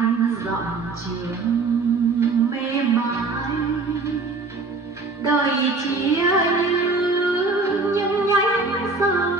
anh dặm chiều mê mãi đời chia như những nhánh sương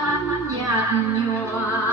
mắt nhạt nhòa.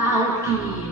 Falque.